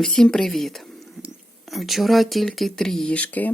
Всім привіт! Вчора тільки трішки.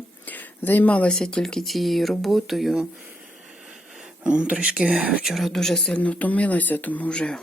Займалася тільки цією роботою. Трішки вчора дуже сильно втомилася, тому вже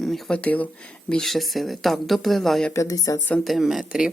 не хватило більше сили. Так, доплила я 50 сантиметрів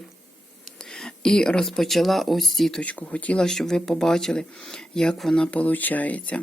і розпочала ось сіточку. Хотіла, щоб ви побачили, як вона виходить.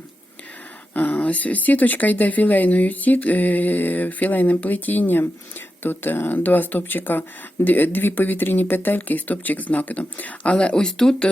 Сіточка йде філейною е, філейним плетінням. Тут е, два стопчика, дві повітряні петельки і стопчик з накидом. Але ось тут е,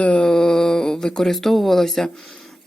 використовувалося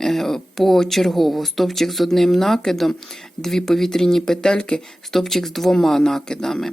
е, почергово стопчик з одним накидом, дві повітряні петельки, стопчик з двома накидами.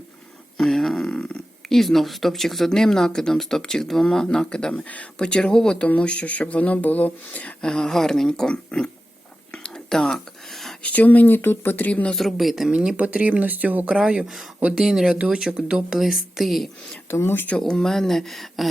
І знов стопчик з одним накидом, стопчик з двома накидами. Почергово, тому що щоб воно було гарненько. Так, що мені тут потрібно зробити? Мені потрібно з цього краю один рядочок доплести, тому що у мене, е,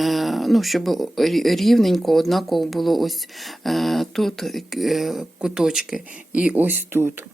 ну, щоб рівненько, однаково було ось е, тут е, куточки і ось тут.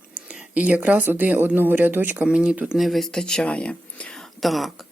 І якраз один, одного рядочка мені тут не вистачає. Так,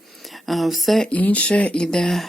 все інше йде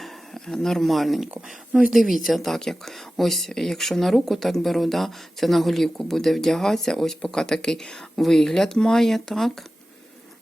нормальненько. Ну, ось дивіться, так, як ось, якщо на руку так беру, да, це на голівку буде вдягатися, ось поки такий вигляд має, так.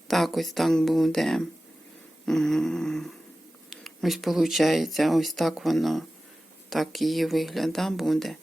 Так, ось так буде. Ось виходить, ось так воно, так її вигляд да, буде.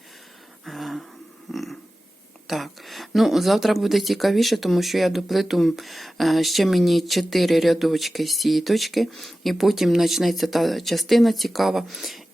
Так, ну завтра буде цікавіше, тому що я доплету е, ще мені 4 рядочки сіточки, і потім почнеться та частина цікава,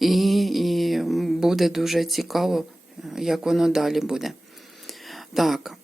і, і буде дуже цікаво, е, як воно далі буде. Так,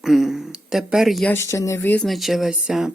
тепер я ще не визначилася,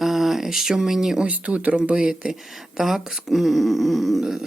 е, що мені ось тут робити. Так,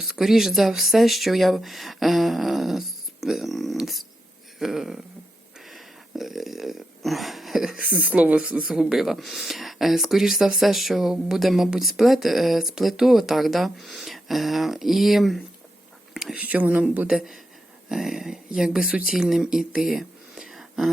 скоріш за все, що я. Е, с- е, слово згубила. Е, Скоріш за все, що буде, мабуть, сплет, е, сплету, отак, да? Е, і що воно буде е, якби суцільним іти.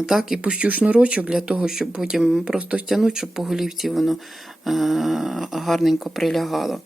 Так, і пущу шнурочок для того, щоб потім просто стягнути, щоб по голівці воно е, гарненько прилягало.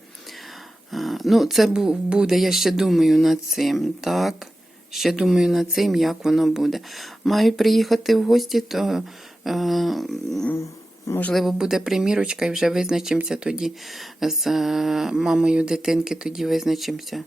Ну, це буде, я ще думаю над цим, так. Ще думаю над цим, як воно буде. Маю приїхати в гості, то е, можливо буде примірочка і вже визначимося тоді з е, мамою дитинки, тоді визначимося,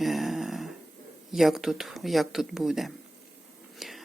е, як тут, як тут буде.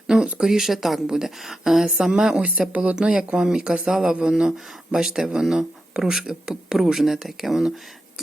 Ну, скоріше так буде. Е, Саме ось це полотно, як вам і казала, воно, бачите, воно пруж, пружне таке, воно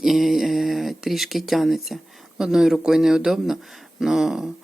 е, трішки тянеться. Одною рукою неудобно, воно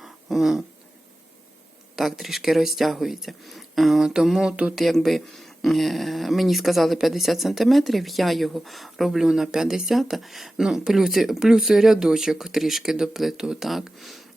так трішки розтягується. Е, Тому тут, якби е, мені сказали 50 см, я його роблю на 50, ну, плюс, плюс рядочок трішки доплету, так.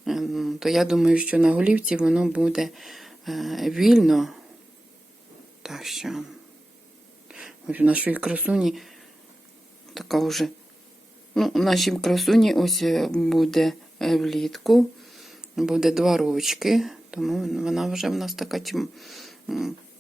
Е, ну, То я думаю, що на голівці воно буде вільно. Так що ось в нашій красуні така вже. Ну, нашій красуні ось буде влітку, буде два рочки, тому вона вже в нас така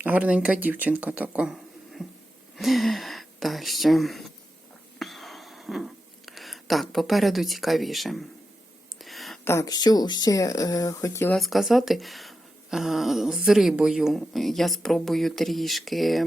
гарненька дівчинка така. Так що. Так, попереду цікавіше. Так, що ще е, хотіла сказати, е, з рибою я спробую трішки.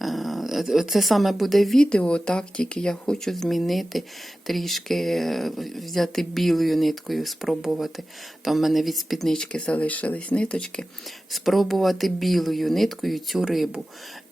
Е, Це саме буде відео, так, тільки я хочу змінити трішки, е, взяти білою ниткою, спробувати. Там в мене від спіднички залишились ниточки. Спробувати білою ниткою цю рибу.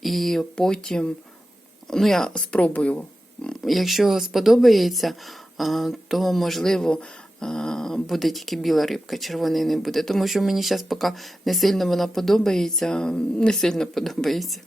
І потім, ну я спробую. Якщо сподобається, то можливо. Буде тільки біла рибка, червоний не буде. Тому що мені зараз поки не сильно вона подобається, не сильно подобається.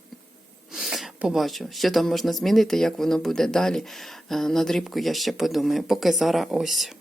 Побачу, що там можна змінити, як воно буде далі. Е, Над рибкою я ще подумаю. Поки зараз ось.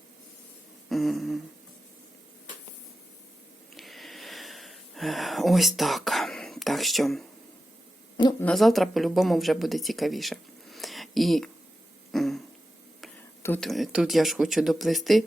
Е, Ось так. Так що, ну, на завтра по-любому вже буде цікавіше. І тут, тут я ж хочу доплести.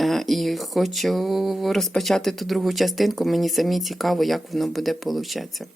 е, І хочу розпочати ту другу частинку. Мені самі цікаво, як воно буде получатися.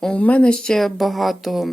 У мене ще багато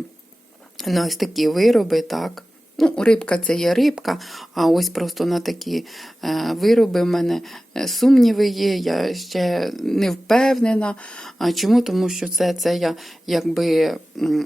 на ось такі вироби, так. Ну, рибка це є рибка, а ось просто на такі е, вироби в мене е, сумніви є. Я ще не впевнена. А чому? Тому що це, це я якби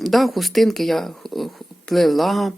да, хустинки я плела.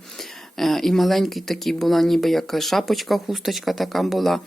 Е, І маленькі такі була, ніби як шапочка, хусточка така була.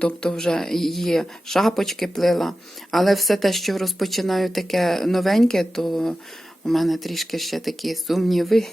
Тобто вже є шапочки плела. Але все те, що розпочинаю таке новеньке, то у мене трішки ще такі сумніви,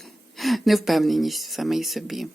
невпевненість в самій собі.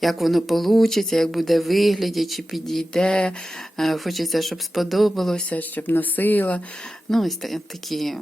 Як воно получиться, як буде вигляді, чи підійде. Е, Хочеться, щоб сподобалося, щоб носила. Ну, ось такі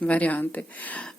варіанти.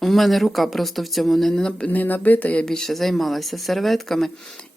У мене рука просто в цьому не набита, я більше займалася серветками,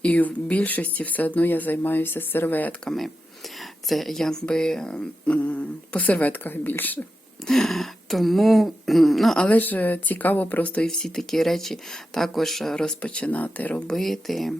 і в більшості все одно я займаюся серветками. Це якби по серветках більше. Тому, ну, але ж цікаво просто і всі такі речі також розпочинати робити.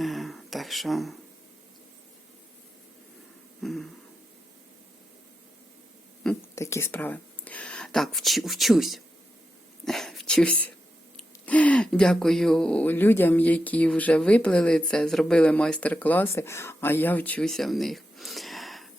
Е, Так що. Такі справи. Так, вчу, вчусь. Вчусь. Дякую людям, які вже виплили це, зробили майстер-класи, а я вчуся в них.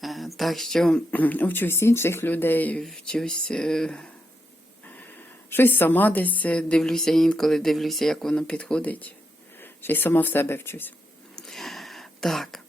Е, Так що вчусь інших людей, вчусь е, щось сама десь дивлюся інколи, дивлюся, як воно підходить. Ще й сама в себе вчусь. Так.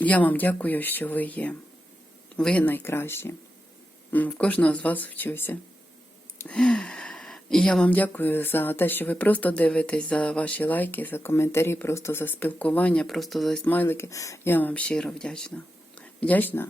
Я вам дякую, що ви є. Ви найкращі. В кожного з вас вчуся. І я вам дякую за те, що ви просто дивитесь, за ваші лайки, за коментарі, просто за спілкування, просто за смайлики. Я вам щиро вдячна. Вдячна?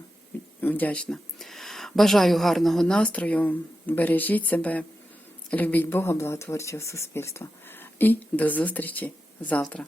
Вдячна. Бажаю гарного настрою, бережіть себе, любіть Бога, благотворчого суспільства. І до зустрічі завтра.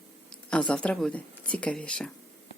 А завтра буде цікавіше.